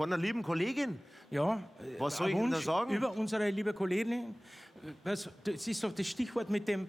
Von einer lieben Kollegin? Ja. Was äh, soll ich denn da Wunsch sagen? Über unsere liebe Kollegin. Das ist doch das Stichwort mit dem,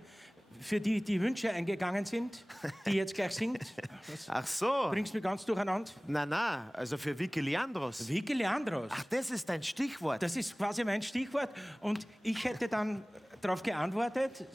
für die die Wünsche eingegangen sind, die jetzt gleich singt. Was, Ach so. bringst mich ganz durcheinander. Na, na, also für Vicky Leandros. Vicky Leandros. Ach, das ist dein Stichwort. Das ist quasi mein Stichwort. Und ich hätte dann darauf geantwortet,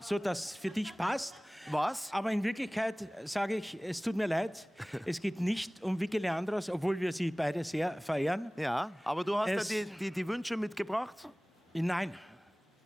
so dass für dich passt. Was? Aber in Wirklichkeit sage ich, es tut mir leid, es geht nicht um Vicky Leandros, obwohl wir sie beide sehr verehren. Ja, aber du hast Es- ja die, die, die Wünsche mitgebracht? Nein,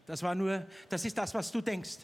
das war nur, das ist das, was du denkst.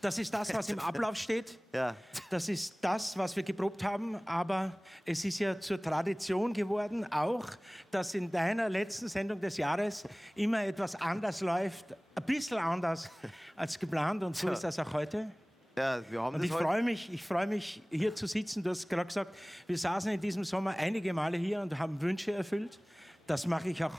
Das ist das, was im Ablauf steht. Ja. Das ist das, was wir geprobt haben. Aber es ist ja zur Tradition geworden, auch, dass in deiner letzten Sendung des Jahres immer etwas anders läuft, ein bisschen anders als geplant. Und so ist das auch heute. Ja, wir haben Und ich freue mich, ich freue mich, hier zu sitzen. Du hast gerade gesagt, wir saßen in diesem Sommer einige Male hier und haben Wünsche erfüllt. Das mache ich auch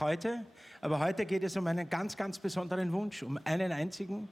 heute. Aber heute geht es um einen ganz, ganz besonderen Wunsch, um einen einzigen.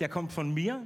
Der kommt von mir.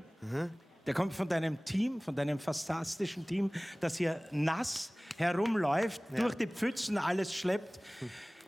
Der kommt von deinem Team, von deinem fantastischen Team, das hier nass herumläuft, durch die Pfützen alles schleppt.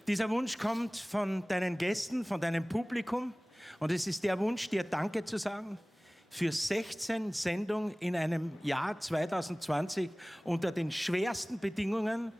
Dieser Wunsch kommt von deinen Gästen, von deinem Publikum. Und es ist der Wunsch, dir Danke zu sagen für 16 Sendungen in einem Jahr 2020 unter den schwersten Bedingungen,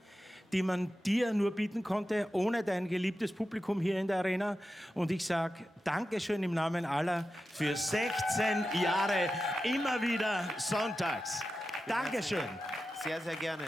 die man dir nur bieten konnte, ohne dein geliebtes Publikum hier in der Arena. Und ich sage Dankeschön im Namen aller für 16 Jahre immer wieder sonntags. Dankeschön. Sehr, sehr gerne.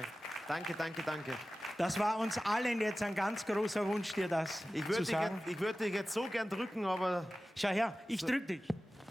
Danke, danke, danke. Das war uns allen jetzt ein ganz großer Wunsch, dir das Ich zu würde sagen. jetzt- ich würd dich jetzt so gern drücken, aber Schau her, ich drück dich.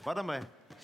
warte mal.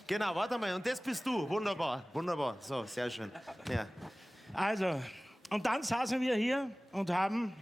Genau, warte mal. Und das bist du. Wunderbar, wunderbar. So, sehr schön. Ja. Also, und dann saßen wir hier und haben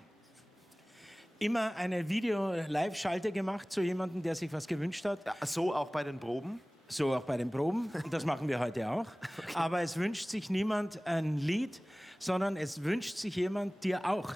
immer eine Video-Live-Schalte gemacht zu jemandem, der sich was gewünscht hat. Ja, So auch bei den Proben. So auch bei den Proben. Und das machen wir heute auch. Aber es wünscht sich niemand ein Lied, sondern es wünscht sich jemand dir auch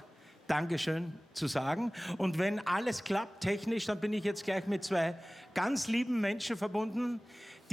Dankeschön zu sagen. Und wenn alles klappt technisch, dann bin ich jetzt gleich mit zwei ganz lieben Menschen verbunden,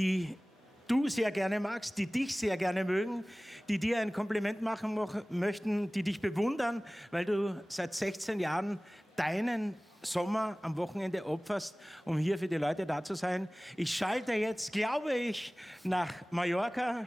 die du sehr gerne magst, die dich sehr gerne mögen, die dir ein Kompliment machen möchten, die dich bewundern, weil du seit 16 Jahren deinen Sommer am Wochenende opferst, um hier für die Leute da zu sein. Ich schalte jetzt, glaube ich, nach Mallorca.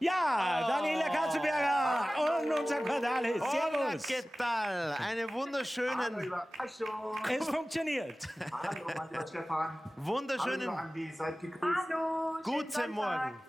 Ja, Daniela Katzenberger und unser. Hola, Servus. ¿qué tal? Eine Hallo, wunderschönen, lieber Hallo. Es funktioniert. Hallo, mein lieber Stefan. Hallo, wunderschönen lieber Andi, seid gegrüßt. Hallo, guten Sonntag. Morgen.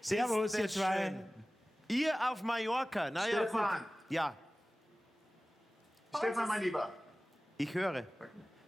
Servus, ihr zwei. Ihr auf Mallorca. Na ja, Stefan. gut. Ja, Stefan, mein Lieber. ich höre.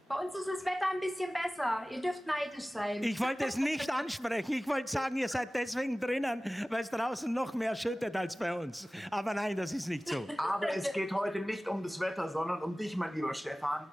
Bei uns ist das Wetter ein bisschen besser. Ihr dürft neidisch sein. Ich wollte es nicht ansprechen. Ich wollte sagen, ihr seid deswegen drinnen, weil es draußen noch mehr schüttet als bei uns. Aber nein, das ist nicht so. Aber es geht heute nicht um das Wetter, sondern um dich, mein lieber Stefan.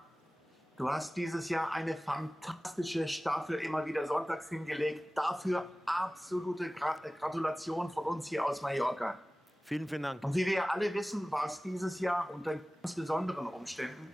Du hast dieses Jahr eine fantastische Staffel immer wieder sonntags hingelegt. Dafür absolute Gra äh, Gratulation von uns hier aus Mallorca. Vielen, vielen Dank. Und wie wir ja alle wissen, war es dieses Jahr unter ganz besonderen Umständen.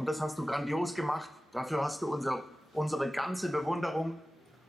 Und das hast du grandios gemacht. Dafür hast du unser, unsere ganze Bewunderung.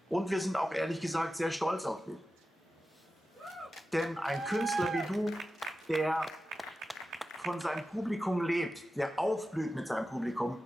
Und wir sind auch ehrlich gesagt sehr stolz auf dich. Denn ein Künstler wie du, der von seinem Publikum lebt, der aufblüht mit seinem Publikum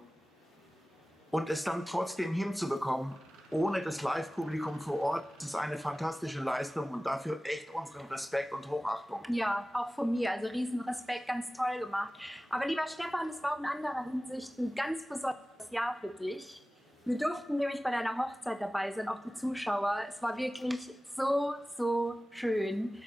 und es dann trotzdem hinzubekommen, ohne das Live-Publikum vor Ort, das ist eine fantastische Leistung und dafür echt unseren Respekt und Hochachtung. Ja, auch von mir. Also riesen Respekt, ganz toll gemacht. Aber lieber Stefan, es war auch in anderer Hinsicht ein ganz besonderes Jahr für dich. Wir durften nämlich bei deiner Hochzeit dabei sein, auch die Zuschauer. Es war wirklich so, so schön.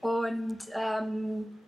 Und ähm,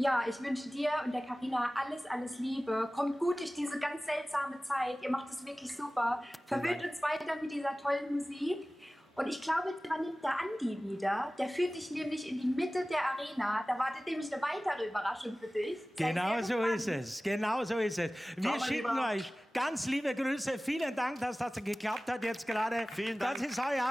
ja, ich wünsche dir und der Karina alles, alles Liebe. Kommt gut durch diese ganz seltsame Zeit. Ihr macht es wirklich super. Verwöhnt uns weiter mit dieser tollen Musik. Und ich glaube, da nimmt der Andi wieder. Der führt dich nämlich in die Mitte der Arena. Da wartet nämlich eine weitere Überraschung für dich. Seid Genau so ist es. Genau so ist es. Wir mein schicken Lieber. euch ganz liebe Grüße. Vielen Dank, dass das geklappt hat jetzt gerade. Vielen Dank. Das ist euer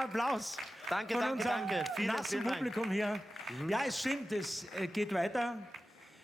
Applaus. Danke, von danke, unserem danke. Vielen, nassen vielen Dank. Publikum hier. Ja, es stimmt, es äh, geht weiter.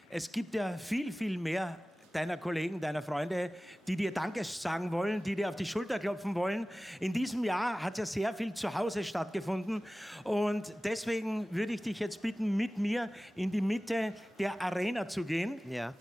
Es gibt ja viel, viel mehr deiner Kollegen, deiner Freunde, die dir Danke sagen wollen, die dir auf die Schulter klopfen wollen. In diesem Jahr hat ja sehr viel zu Hause stattgefunden und deswegen würde ich dich jetzt bitten, mit mir in die Mitte der Arena zu gehen. Ja.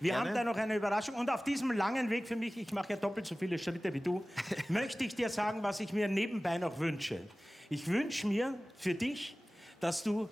Wir Gerne. haben da noch eine Überraschung. Und auf diesem langen Weg für mich, ich mache ja doppelt so viele Schritte wie du, möchte ich dir sagen, was ich mir nebenbei noch wünsche. Ich wünsche mir für dich, dass du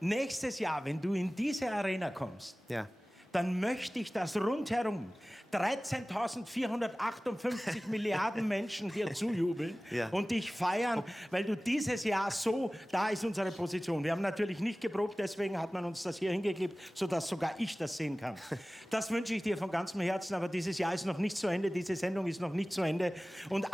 nächstes Jahr, wenn du in diese Arena kommst, Ja. Dann möchte ich, dass rundherum 13.458 Milliarden Menschen dir zujubeln Ja. und dich feiern, weil du dieses Jahr so, da ist unsere Position. Wir haben natürlich nicht geprobt, deswegen hat man uns das hier hingeklebt, sodass sogar ich das sehen kann. Das wünsche ich dir von ganzem Herzen, aber dieses Jahr ist noch nicht zu Ende, diese Sendung ist noch nicht zu Ende. Und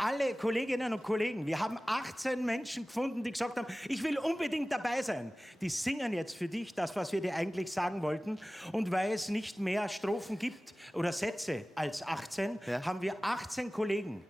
alle Kolleginnen und Kollegen, wir haben 18 Menschen gefunden, die gesagt haben, ich will unbedingt dabei sein. Die singen jetzt für dich das, was wir dir eigentlich sagen wollten. Und weil es nicht mehr Strophen gibt oder Sätze als 18, Ja. haben wir 18 Kollegen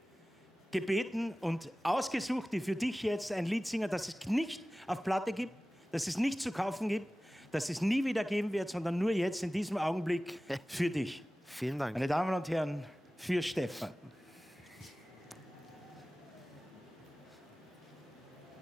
gebeten und ausgesucht, die für dich jetzt ein Lied singen, das es nicht auf Platte gibt, das es nicht zu kaufen gibt, das es nie wieder geben wird, sondern nur jetzt in diesem Augenblick für dich. Vielen Dank. Meine Damen und Herren, für Stefan.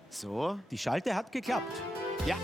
So. Die Schalte hat geklappt. Ja.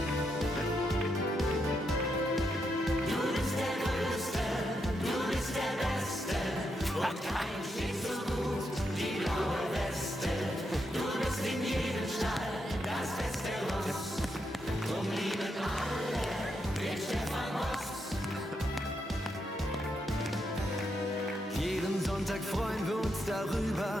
Sonntag freuen wir uns darüber.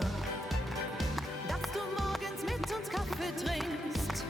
dass du morgens mit uns Kaffee trinkst.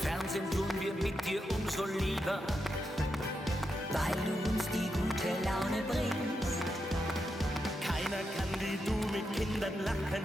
Fernsehen tun wir mit dir umso lieber. weil du uns die gute Laune bringst. Keiner kann wie du mit Kindern lachen.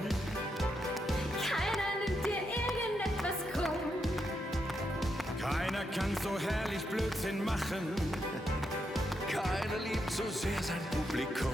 Keiner nimmt dir irgendetwas krumm. Keiner kann so herrlich Blödsinn machen. Keiner liebt so sehr sein Publikum.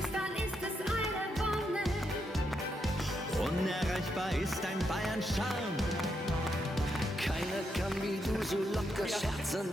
Unerreichbar ist ein Bayern-Charme. Keiner kann wie du so locker scherzen.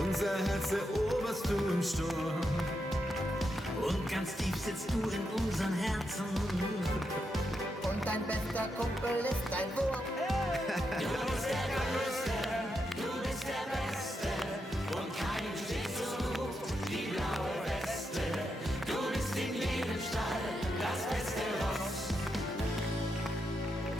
Unser Herz eroberst du im Sturm. Und ganz tief sitzt du in unseren Herzen. Und dein bester Kumpel ist ein Wurm.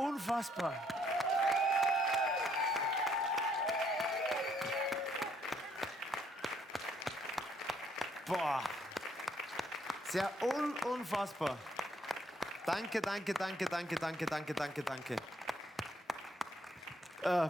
Unfassbar. Boah. Sehr un unfassbar. Danke, danke, danke, danke, danke, danke, danke, danke. Äh,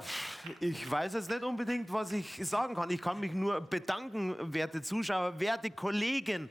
ich weiß jetzt nicht unbedingt, was ich sagen kann. Ich kann mich nur bedanken, werte Zuschauer, werte Kollegen.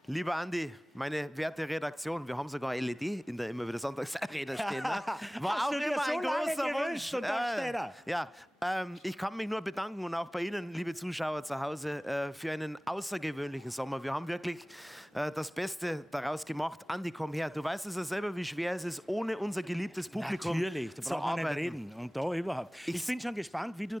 Lieber Andi, meine werte Redaktion, wir haben sogar LED in der immer wieder Sonntagsrede stehen. Ne? War auch immer so ein großer Wunsch. und da steht er. Ja, ähm, ich kann mich nur bedanken und auch bei Ihnen, liebe Zuschauer zu Hause, äh, für einen außergewöhnlichen Sommer. Wir haben wirklich äh, das Beste daraus gemacht. Andi, komm her. Du weißt es ja selber, wie schwer es ist, ohne unser geliebtes Publikum Natürlich, da zu nicht arbeiten. reden. Und da überhaupt. Ich, Ich- bin schon gespannt, wie du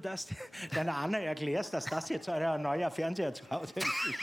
das deiner Anna erklärst, dass das jetzt euer neuer Fernseher zu Hause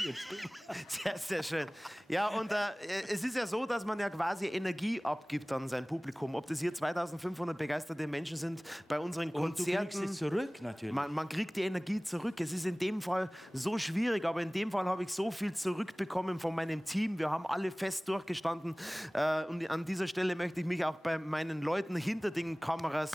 ist. Sehr, sehr schön. Ja, und äh, es ist ja so, dass man ja quasi Energie abgibt an sein Publikum. Ob das hier 2500 begeisterte Menschen sind bei unseren Und du kriegst Konzerten. es zurück, natürlich. Man, man kriegt die Energie zurück. Es ist in dem Fall so schwierig, aber in dem Fall habe ich so viel zurückbekommen von meinem Team. Wir haben alle fest durchgestanden. Äh, und an dieser Stelle möchte ich mich auch bei meinen Leuten hinter den Kameras,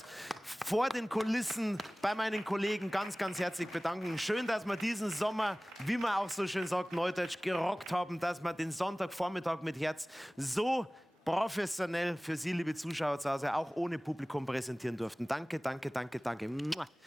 vor den Kulissen, bei meinen Kollegen ganz, ganz herzlich bedanken. Schön, dass wir diesen Sommer, wie man auch so schön sagt, Neudeutsch, gerockt haben, dass wir den Sonntagvormittag mit Herz so professionell für Sie, liebe Zuschauer zu Hause, auch ohne Publikum präsentieren durften. Danke, danke, danke, danke.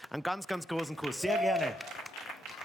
Einen ganz, ganz großen Kuss. Sehr gerne.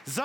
So,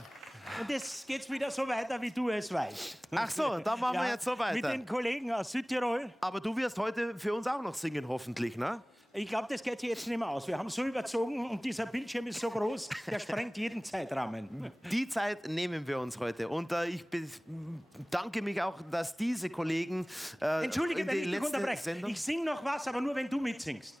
Und jetzt geht's wieder so weiter, wie du es weißt. Ach so, da machen wir jetzt so Mit weiter. den Kollegen aus Südtirol. Aber du wirst heute für uns auch noch singen, hoffentlich, ne? Ich glaube, das geht sich jetzt nicht mehr aus. Wir haben so überzogen und dieser Bildschirm ist so groß, der sprengt jeden Zeitrahmen. Die Zeit nehmen wir uns heute. Und äh, ich bedanke mich auch, dass diese Kollegen. Äh, Entschuldige, wenn ich dich unterbreche. Sendung- Ich sing noch was, aber nur wenn du mitsingst.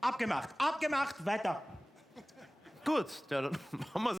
Abgemacht, abgemacht, weiter. Gut, ja, dann machen wir